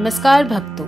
नमस्कार भक्तों,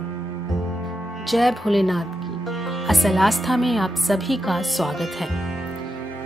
जय भोलेनाथ की असल आस्था में आप सभी का स्वागत है।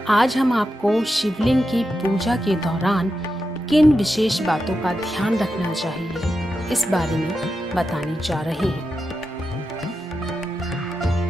आज हम आपको शिवलिंग की पूजा के दौरान किन विशेष बातों का ध्यान रखना चाहिए, इस बारे में बताने जा रहे हैं।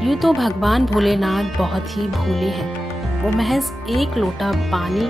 यूँ तो भगवान भोलेनाथ बहुत ही भोले हैं। वो महज एक लोटा पानी,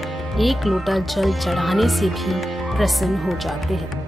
एक लोटा जल चढ़ाने से भी प्रसन्न हो जाते हैं।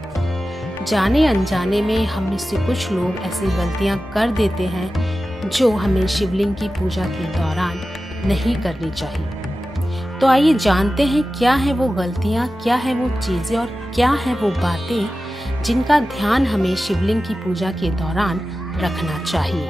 जाने अनजाने में हम में से कुछ लोग ऐसी गलतियाँ कर देते हैं, जो हमें शिवलिंग की पूजा के दौरान नहीं करनी चाहिए। तो आइए जानते हैं क्या है वो गलतियाँ, क्या है वो चीज़ें और क्या है वो बातें जिनका ध्यान हमें शिवलिंग की पूजा के दौरान रखना चाहिए।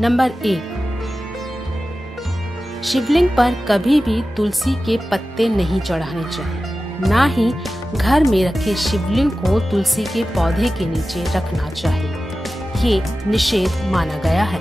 नंबर एक। शिवलिंग पर कभी भी तुलसी के पत्ते नहीं चढ़ाने चाहिए। ना ही घर में रखे शिवलिंग को तुलसी के पौधे के नीचे रखना चाहिए। ये निषेध माना गया है।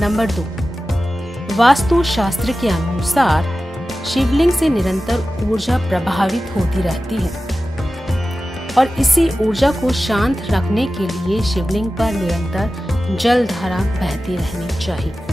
नंबर दो वास्तु शास्त्र के अनुसार शिवलिंग से निरंतर ऊर्जा प्रभावित होती रहती है। और इसी ऊर्जा को शांत रखने के लिए शिवलिंग पर निरंतर जल धारा बहती रहनी चाहिए।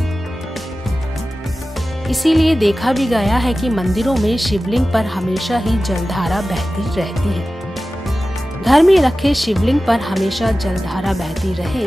इसीलिए देखा भी गया है कि मंदिरों में शिवलिंग पर हमेशा ही जलधारा बहती रहती है। घर में रखे शिवलिंग पर हमेशा जलधारा बहती रहे,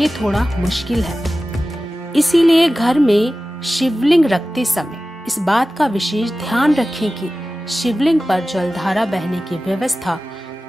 ये थोड़ा मुश्किल है। इसीलिए घर में शिवलिंग रखते समय इस बात का विशेष ध्यान रखें कि शिवलिंग पर जलधारा बहने की व्यवस्था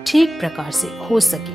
ठीक प्रकार से हो सके।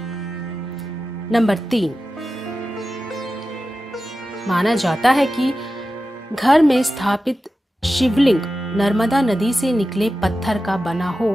नंबर तीन। माना जाता है कि घर में स्थापित शिवलिंग नर्मदा नदी से निकले पत्थर का बना हो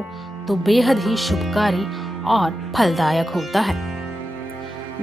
तो बेहद ही शुभकारी और फलदायक होता है।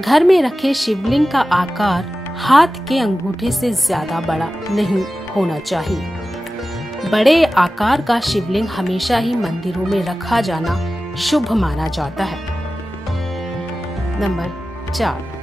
घर में रखे शिवलिंग का आकार हाथ के अंगूठे से ज़्यादा बड़ा नहीं होना चाहिए। बड़े आकार का शिवलिंग हमेशा ही मंदिरों में रखा जाना शुभ माना जाता है। नंबर चार।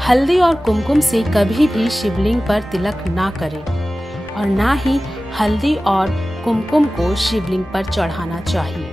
हल्दी और कुमकुम से कभी भी शिवलिंग पर तिलक ना करें और ना ही हल्दी और कुमकुम को शिवलिंग पर चढ़ाना चाहिए।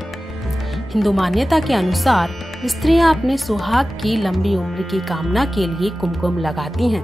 हिंदू मान्यता के अनुसार स्त्रियाँ अपने सुहाग की लंबी उम्र की कामना के लिए कुमकुम लगाती हैं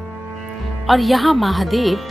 और यहाँ महादेव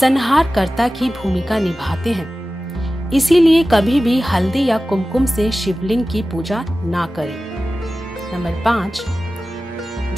संहार कर्ता की भूमिका निभाते हैं। इसीलिए कभी भी हल्दी या कुमकुम से शिवलिंग की पूजा ना करें। नंबर पाँच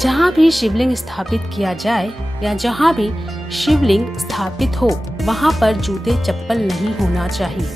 जहाँ भी शिवलिंग स्थापित किया जाए या जहाँ भी शिवलिंग स्थापित हो, वहाँ पर जूते चप्पल नहीं होना चाहिए।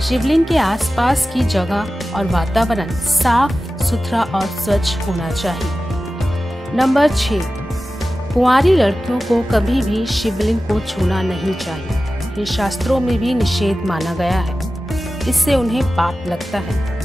शिवलिंग के आसपास की जगह और वातावरण साफ़, सुथरा और स्वच्छ होना चाहिए। नंबर छ कुंवारी लड़कियों को कभी भी शिवलिंग को छूना नहीं चाहिए। ये शास्त्रों में भी निषेध माना गया है। इससे उन्हें पाप लगता है।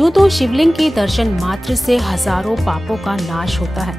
यूँ तो शिवलिंग के दर्शन मात्र से हज़ारों पापों का नाश होता है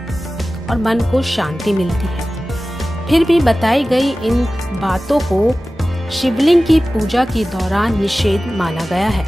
और मन को शांति मिलती है। फिर भी बताई गई इन बातों को शिवलिंग की पूजा के दौरान निषेध माना गया है,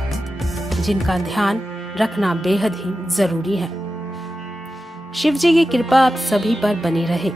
जिनका ध्यान रखना बेहद ही ज़रूरी है। शिव जी की कृपा आप सभी पर बनी रहे।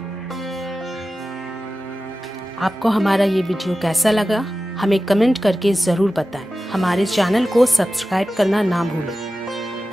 आपको हमारा ये वीडियो कैसा लगा, हमें कमेंट करके ज़रूर बताएँ। हमारे चैनल को सब्सक्राइब करना ना भूलें।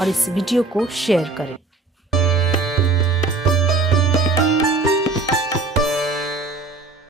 और इस वीडियो को शेयर करें।